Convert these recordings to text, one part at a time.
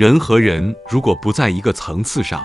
人和人如果不在一个层次上，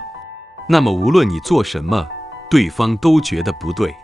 那么无论你做什么，对方都觉得不对。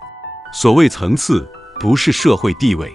所谓层次，不是社会地位，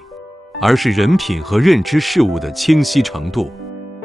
而是人品和认知事物的清晰程度。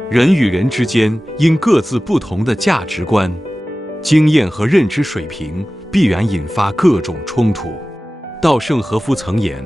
人与人之间因各自不同的价值观、经验和认知水平，必然引发各种冲突。稻盛和夫曾言：“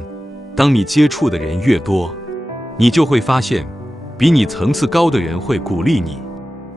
当你接触的人越多，你就会发现，比你层次高的人会鼓励你，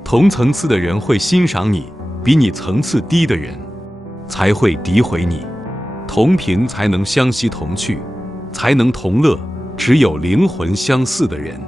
同层次的人会欣赏你，比你层次低的人才会诋毁你。同频才能相吸同趣，才能同乐。只有灵魂相似的人，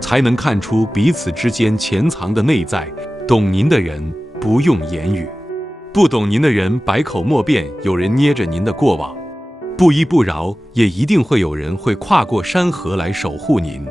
才能看出彼此之间潜藏的内在。懂您的人不用言语，不懂您的人百口莫辩。有人捏着您的过往。不依不饶，也一定会有人会跨过山河来守护您。